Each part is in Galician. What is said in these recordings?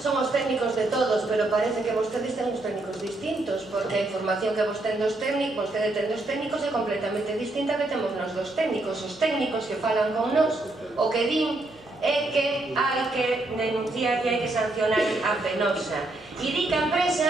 somos técnicos de todos, pero parece que vostedes ten uns técnicos distintos, porque a información que vos ten dos técnicos, vostede ten dos técnicos é completamente distinta que temos nos dos técnicos. Os técnicos que falan con nós, o que din é que hai que denunciar que hai que sancionar a penosa. E di que a empresa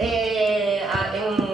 eh, en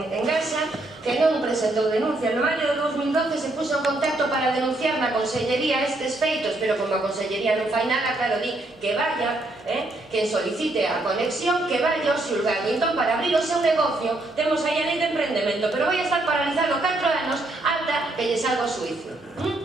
que non presentou denuncia. No ano 2012 se puso en contacto para denunciar na Consellería estes feitos, pero como a Consellería non fai nada, claro, di que vaya, eh, que solicite a conexión, que vaya ao xulgado. Entón, para abrir o seu negocio, temos aí a lei de emprendemento, pero vai a estar paralizado 4 anos ata que lle salga o suizo. ¿Mm?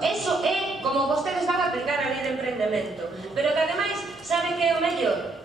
Eso é como vostedes van a aplicar a lei de emprendemento. Pero que ademais, sabe que é o mellor?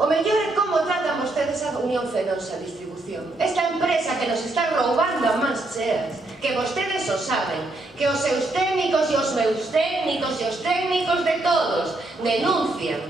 O mellor é como tratan vostedes a Unión Fenosa Distribución corrupción. Esta empresa que nos está roubando a más cheas, que vostedes o saben, que os seus técnicos e os meus técnicos e os técnicos de todos denuncian,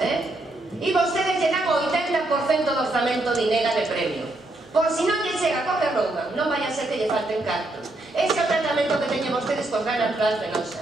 eh? E vostedes llenan o 80% do orzamento de INEGA de premio. Por si non lle chega co que rouban, non vai a ser que lle falten cartos. Ese é o tratamento que teñen vostedes cos ganas trans de nosa.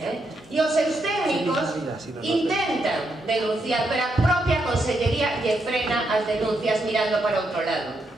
Eh? E os seus técnicos intentan denunciar, pero a propia consellería lle frena as denuncias mirando para outro lado.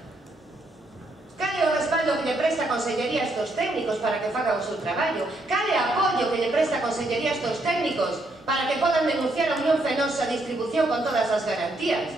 Cale o respaldo que lle presta a Consellería estos técnicos para que fagan o seu traballo? Cale apoio que lle presta a Consellería estos técnicos para que podan denunciar a Unión Fenosa distribución con todas as garantías?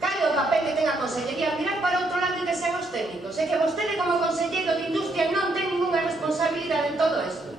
Cale o papel que ten a Consellería mirar para outro lado e que sean os técnicos? É que vostede como Conselleiro de Industria non ten ninguna responsabilidade en todo isto.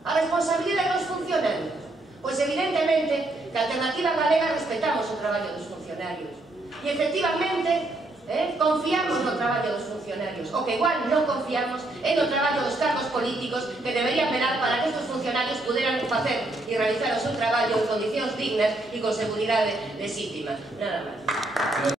A responsabilidade dos funcionarios. Pois evidentemente, que a alternativa galega respetamos o traballo dos funcionarios. E efectivamente, Eh? Confiamos no traballo dos funcionarios, o que igual non confiamos en o traballo dos cargos políticos que deberían velar para que estes funcionarios puderan facer e realizar o seu traballo en condicións dignas e con seguridade lexítima. Nada máis.